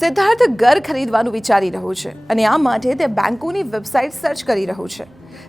સિદ્ધાર્થ ઘર ખરીદવાનું વિચારી રહ્યો છે અને આ માટે તે બેંકોની વેબસાઇટ સર્ચ કરી રહ્યો છે.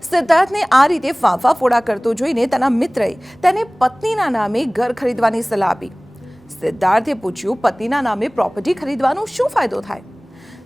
સિદ્ધાર્થને આ રીતે ફાંફા ફોડા કરતો જોઈને તેના મિત્રએ તેને પત્નીના નામે ઘર ખરીદવાની સલાહ આપી. સિદ્ધાર્થે પૂછ્યું, પતિના નામે પ્રોપર્ટી ખરીદવાનો શું ફાયદો થાય?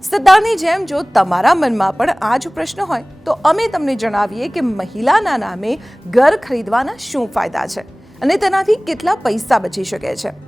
સિદ્ધાર્થની જેમ, જો તમારા મનમાં પણ આ જ પ્રશ્ન હોય, તો અમે તમને જણાવીએ કે મહિલાના નામે ઘર ખરીદવાના શું ફાયદા છે અને તેનાથી કેટલા પૈસા બચી શકે છે.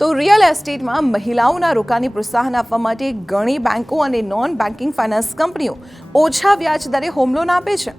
તો રિયલ એસ્ટેટમાં મહિલાઓના રોકાણને પ્રોત્સાહન આપવા માટે ઘણી બેન્કો અને નોન બેન્કિંગ ફાઇનાન્સ કંપનીઓ ઓછા વ્યાજ દરે હોમ લોન આપે છે.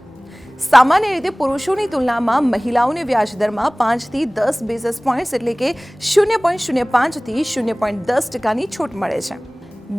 સામાન્ય રીતે પુરુષોની તુલનામાં મહિલાઓને વ્યાજ દરમાં પાંચથી દસ બેઝિસ પોઈન્ટ્સ એટલે કે શૂન્ય પોઈન્ટ શૂન્ય પાંચથી શૂન્ય પોઈન્ટ દસ ટકાની છૂટ મળે છે.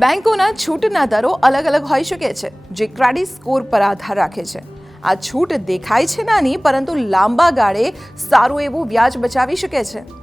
બેન્કોના છૂટના દરો અલગ અલગ હોઈ શકે છે, જે ક્રેડિટ સ્કોર પર આધાર રાખે છે. આ છૂટ દેખાય છે નાની, પરંતુ લાંબા ગાળે સારું એવું વ્યાજ બચાવી શકે છે.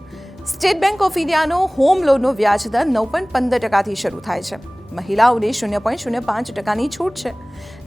સ્ટેટ બેંક ઓફ ઇન્ડિયાનો હોમ લોનનો વ્યાજદર નવ પોઈન્ટ પંદર ટકાથી શરૂ થાય છે. મહિલાઓને શૂન્ય પોઈન્ટ શૂન્ય પાંચ ટકાની છૂટ છે.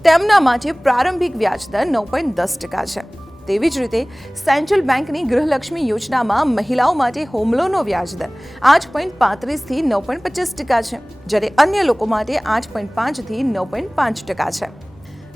તેમના માટે પ્રારંભિક વ્યાજદર નવ પોઈન્ટ દસ ટકા છે. તેવી જ રીતે, સેન્ટ્રલ બેંકની ગૃહલક્ષ્મી યોજનામાં મહિલાઓ માટે હોમ લોનનો વ્યાજદર આઠ પોઈન્ટ પાંત્રીસથી નવ પોઈન્ટ પચીસ ટકા છે, જ્યારે અન્ય લોકો માટે આઠ પોઈન્ટ પાંચથી નવ પોઈન્ટ પાંચ ટકા છે.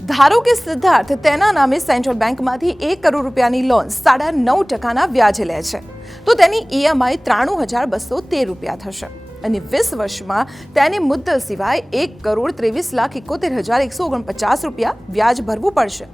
ધારો કે સિદ્ધાર્થ તેના નામે સેન્ટ્રલ બેંકમાંથી એક કરોડ રૂપિયાની લોન સાડા નવ ટકાના વ્યાજે લે છે, તો તેની ઈએમઆઈ ત્રાણું હજાર બસો તેર રૂપિયા થશે. અને વીસ વર્ષમાં તેની મુદ્દલ સિવાય એક કરોડ ત્રેવીસ લાખ એકોતેર હજાર એકસો ઓગણપચાસ રૂપિયા વ્યાજ ભરવું પડશે.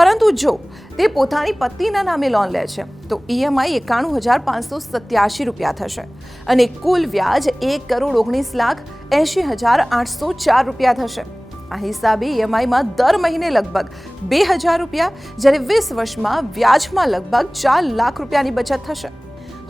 પરંતુ જો તે પોતાની પત્નીના નામે લોન લે છે, તો ઈએમઆઈ એકાણું હજાર પાંચસો સત્યાસી રૂપિયા થશે. અને કુલ વ્યાજ એક કરોડ ઓગણીસ લાખ એંશી હજાર આઠસો ચાર રૂપિયા થશે. આ હિસાબે ઈએમઆઈમાં દર મહિને લગભગ બે હજાર રૂપિયા, જ્યારે વીસ વર્ષમાં વ્યાજમાં લગભગ ચાર લાખ રૂપિયાની બચત થશે.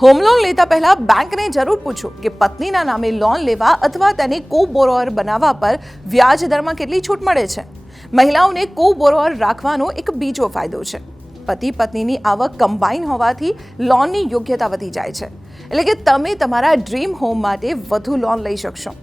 હોમ લોન લેતા પહેલા બેંકને જરૂર પૂછો કે પત્નીના નામે લોન લેવા અથવા તેને કો બોરોઅર બનાવવા પર વ્યાજ દરમાં કેટલી છૂટ મળે છે. મહિલાઓને કો બોરોઅર રાખવાનો એક બીજો ફાયદો છે. પતિ પત્નીની આવક કમ્બાઈન હોવાથી લોનની યોગ્યતા વધી જાય છે. એટલે કે તમે તમારા ડ્રીમ હોમ માટે વધુ લોન લઈ શકશો.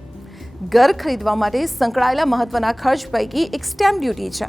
ઘર ખરીદવા માટે સંકળાયેલા મહત્વના ખર્ચ પૈકી એક સ્ટેમ્પ ડ્યુટી છે.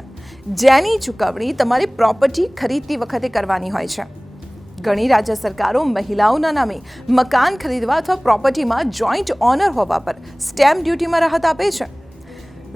જેની ચૂકવણી તમારી પ્રોપર્ટી ખરીદતી વખતે કરવાની હોય છે. ઘણી રાજ્ય સરકારો મહિલાઓના નામે મકાન ખરીદવા અથવા પ્રોપર્ટીમાં જોઈન્ટ ઓનર હોવા પર સ્ટેમ્પ ડ્યુટીમાં રાહત આપે છે.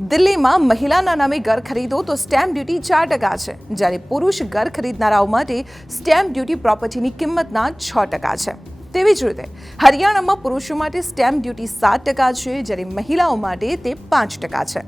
દિલ્હીમાં મહિલાના નામે ઘર ખરીદો તો સ્ટેમ્પ ડ્યુટી ચાર ટકા છે, જ્યારે પુરુષ ઘર ખરીદનારાઓ માટે સ્ટેમ્પ ડ્યુટી પ્રોપર્ટીની કિંમતના છ ટકા છે. તેવી જ રીતે હરિયાણામાં પુરુષો માટે સ્ટેમ્પ ડ્યુટી સાત ટકા છે, જ્યારે મહિલાઓ માટે તે પાંચ ટકા છે.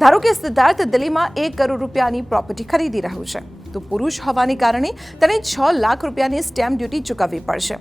ધારો કે સિદ્ધાર્થ દિલ્હીમાં એક કરોડ રૂપિયાની પ્રોપર્ટી ખરીદી રહ્યું છે, તો પુરુષ હોવાને કારણે તેને છ લાખ રૂપિયાની સ્ટેમ્પ ડ્યુટી ચૂકવવી પડશે.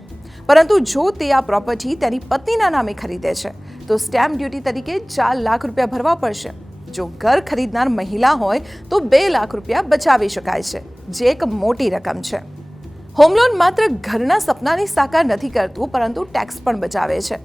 પરંતુ જો તે આ પ્રોપર્ટી તેની પત્નીના નામે ખરીદે છે, તો સ્ટેમ્પ ડ્યુટી તરીકે ચાર લાખ રૂપિયા ભરવા પડશે. જો ઘર ખરીદનાર મહિલા હોય, તો બે લાખ રૂપિયા બચાવી શકાય છે, જે એક મોટી રકમ છે. હોમ લોન માત્ર ઘરના સપનાની સાકાર નથી કરતું, પરંતુ ટેક્સ પણ બચાવે છે.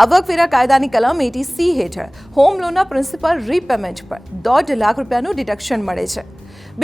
આવકવેરા કાયદાની કલમ એટી સી હેઠળ હોમ લોનના પ્રિન્સિપલ રીપેમેન્ટ પર દોઢ લાખ રૂપિયાનું ડિડક્શન મળે છે.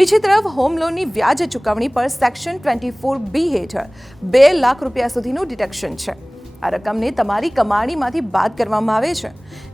બીજી તરફ હોમ લોનની વ્યાજ ચૂકવણી પર સેક્શન ટ્વેન્ટી ફોર બી હેઠળ બે લાખ રૂપિયા સુધીનું ડિડક્શન છે. આ રકમને તમારી કમાણીમાંથી બાદ કરવામાં આવે છે,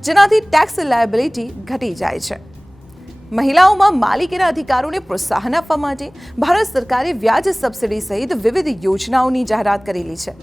જેનાથી ટેક્સ લાયબિલિટી ઘટી જાય છે. મહિલાઓમાં માલિકીના અધિકારોને પ્રોત્સાહન આપવા માટે ભારત સરકારે વ્યાજ સબસિડી સહિત વિવિધ યોજનાઓની જાહેરાત કરેલી છે.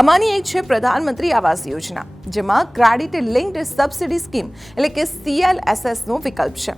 આમાંની એક છે પ્રધાનમંત્રી આવાસ યોજના, જેમાં ક્રેડિટ લિંક્ડ સબસિડી સ્કીમ એટલે કે સીએલએસએસનો વિકલ્પ છે.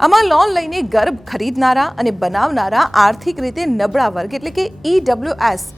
આમાં લોન લઈને ઘર ખરીદનારા અને બનાવનારા આર્થિક રીતે નબળા વર્ગ એટલે કે ઈડબ્લ્યુએસ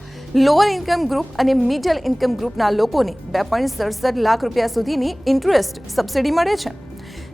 લોઅર ઇન્કમ ગ્રુપ અને મિડલ ઇન્કમ ગ્રુપના લોકોને બે પોઈન્ટ સડસઠ લાખ રૂપિયા સુધીની ઇન્ટરેસ્ટ સબસિડી મળે છે.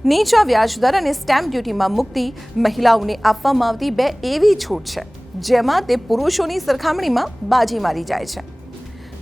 નીચા વ્યાજદર અને સ્ટેમ્પ ડ્યુટીમાં મુક્તિ મહિલાઓને આપવામાં આવતી બે એવી છૂટ છે, જેમાં તે પુરુષોની સરખામણીમાં બાજી મારી જાય છે.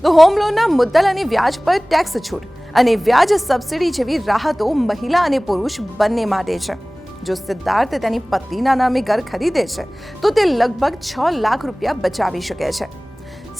તો હોમ લોનના મુદ્દલ અને વ્યાજ પર ટેક્સ છૂટ અને વ્યાજ સબસિડી જેવી રાહતો મહિલા અને પુરુષ બંને માટે છે. જો સિદ્ધાર્થ તેની પત્નીના નામે ઘર ખરીદે છે, તો તે લગભગ છ લાખ રૂપિયા બચાવી શકે છે.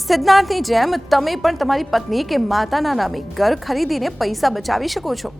સિદ્ધાર્થની જેમ, તમે પણ તમારી પત્ની કે માતાના નામે ઘર ખરીદીને પૈસા બચાવી શકો છો.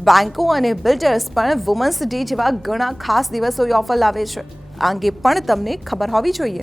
બેન્કો અને બિલ્ડર્સ પણ વુમન્સ ડે જેવા ઘણા ખાસ દિવસોએ ઓફર લાવે છે. આ અંગે પણ તમને ખબર હોવી જોઈએ.